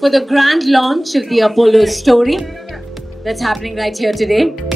for the grand launch of the Apollo story that's happening right here today.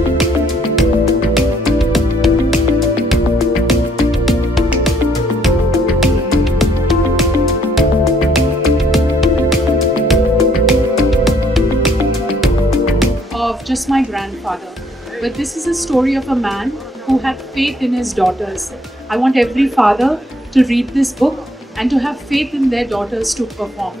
Just my grandfather. But this is a story of a man who had faith in his daughters. I want every father to read this book and to have faith in their daughters to perform.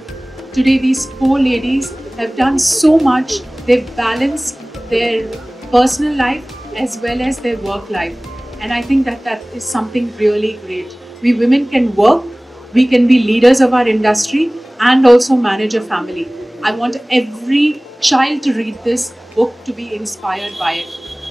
Today, these four ladies have done so much. They've balanced their personal life as well as their work life. And I think that that is something really great. We women can work, we can be leaders of our industry, and also manage a family. I want every child to read this book to be inspired by it.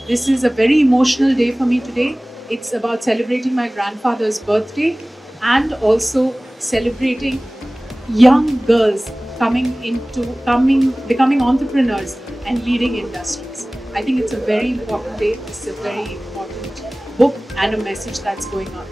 This is a very emotional day for me today. It's about celebrating my grandfather's birthday and also celebrating young girls coming into coming becoming entrepreneurs and leading industries. I think it's a very important day. It's a very important book and a message that's going on.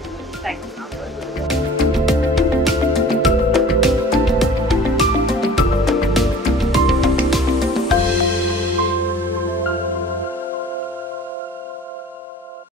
Thank you.